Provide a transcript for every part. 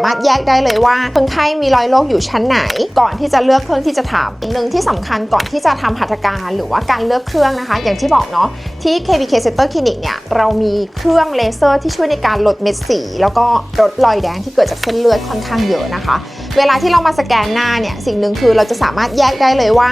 ามารถแยกได้เลยว่าคนไข้มีรอยโรคอยู่ชั้นไหน ก่อนที่จะเลือกเครื่องที่จะทำอีกหนึ่งที่สำคัญก่อนที่จะทำหัตถการหรือว่าการเลือกเครื่องนะคะ อย่างที่บอกเนาะที่ KBK Center Clinic เนี่ยเรามีเครื่องเลเซอร์ที่ช่วยในการลดเม็ดสี แล้วก็ลดรอยแดงที่เกิดจากเส้นเลือดค่อนข้างเยอะนะคะ เวลาที่เรามาสแกนหน้าเนี่ยสิ่งหนึ่งคือเราจะสามารถแยกได้เลยว่า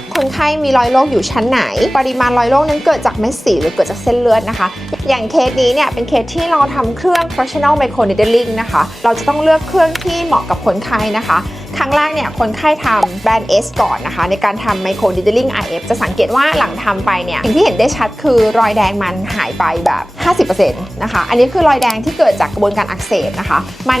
คนไข้มีรอยโรคอยู่ชั้นไหน ปริมาณรอยโรคนั้นเกิดจากเม็ดสีหรือเกิดจากเส้นเลือดนะคะ อย่างเคสนี้เนี่ยเป็นเคสที่เราทำเครื่อง fractional microneedling นะคะ เราจะต้องเลือกเครื่องที่เหมาะกับคนไข้นะคะ ครั้งแรกเนี่ยคนไข้ทำแบรนด์ S ก่อนนะคะ ในการทำ microneedling IF จะสังเกตว่าหลังทำไปเนี่ยสิ่งที่เห็นได้ชัดคือรอยแดงมันหายไปแบบ 50%นะคะ อันนี้คือรอยแดงที่เกิดจากกระบวนการอักเสบนะคะ มัน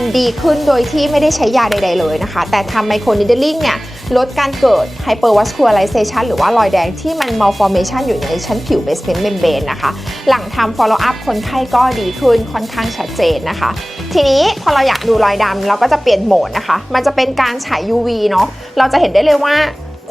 ดีขึ้นโดยที่ไม่ได้ใช้ยาใด ๆ เลยนะคะ แต่ทำ microneedling เนี่ยลดการเกิด hypervascularization หรือว่ารอยแดงที่มัน malformation อยู่ในชั้นผิว basement membrane นะคะ หลังทำ follow up คนไข้ก็ดีขึ้นค่อนข้างชัดเจนนะคะ ทีนี้พอเราอยากดูรอยดำเราก็จะเปลี่ยนโหมดนะคะ มันจะเป็นการฉาย UV เนาะเราจะเห็นได้เลยว่า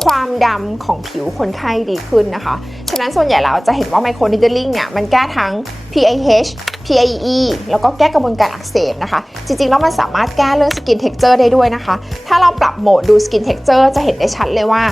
ความดำของผิวคนไข้ดีขึ้นนะคะ ฉะนั้นส่วนใหญ่แล้วจะเห็นว่า micro needling เนี่ยมันแก้ทั้ง PIH PIE แล้วก็แก้กระบวนการอักเสบนะคะ จริงๆ แล้วมันสามารถแก้เรื่อง skin texture ได้ด้วยนะคะ ถ้าเราปรับโหมดดู skin texture จะเห็นได้ชัดเลยว่า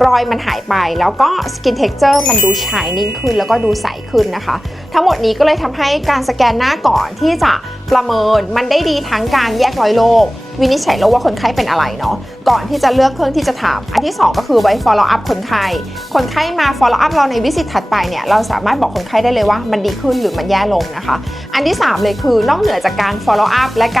รอยมันหายไป แล้วก็ skin texture มันดู shining ขึ้นแล้วก็ดูใสขึ้นนะคะ ทั้งหมดนี้ก็เลยทำให้การสแกนหน้าก่อนที่จะประเมินมันได้ดีทั้งการแยกรอยโรควินิจฉัยโรคว่าคนไข้เป็นอะไรเนาะก่อนที่จะเลือกเครื่องที่จะถาม อันที่ 2 ก็คือไว้ follow up คนไข้ คนไข้มา follow up เราในวิสิตถัดไปเนี่ยเราสามารถบอกคนไข้ได้เลยว่ามันดีขึ้นหรือมันแย่ลงนะคะ อันที่ 3 เลยคือนอกเหนือจากการ follow up และก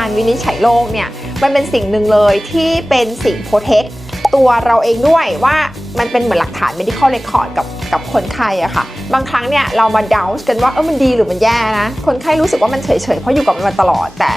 ารวินิจฉัยโรคเนี่ยมันเป็นสิ่งหนึ่งเลยที่เป็นสิ่ง protect ตัวเราเองด้วยว่ามันเป็นเหมือนหลักฐาน medical record กับกับคนไข้อะค่ะ บางครั้งเนี่ยเรามาเดากันว่าเออมันดีหรือมันแย่นะ คนไข้รู้สึกว่ามันเฉยๆเพราะอยู่กับมันมาตลอดแต่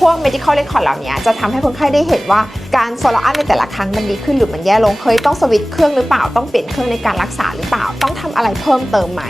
พวก medical record เหล่านี้จะทำให้คนไข้ได้เห็นว่าการ follow up ในแต่ละครั้งมันดีขึ้นหรือมันแย่ลงเคยต้องสวิตช์เครื่องหรือเปล่าต้องเปลี่ยนเครื่องในการรักษาหรือเปล่า ต้องทำอะไรเพิ่มเติมไหม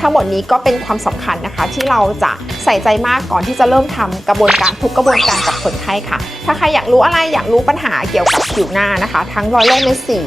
ทั้งหมดนี้ก็เป็นความสำคัญนะคะ ที่เราจะใส่ใจมากก่อนที่จะเริ่มทำกระบวนการทุกกระบวนการกับคนไข้ค่ะ ถ้าใครอยากรู้อะไรอยากรู้ปัญหาเกี่ยวกับผิวหน้านะคะ ทั้งรอยโรคเม็ดสี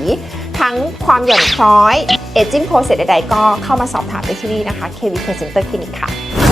ทั้งความหย่อนคล้อย aging process ใดๆก็เข้ามาสอบถามได้ที่นี่นะคะ KVC Center Clinic ค่ะ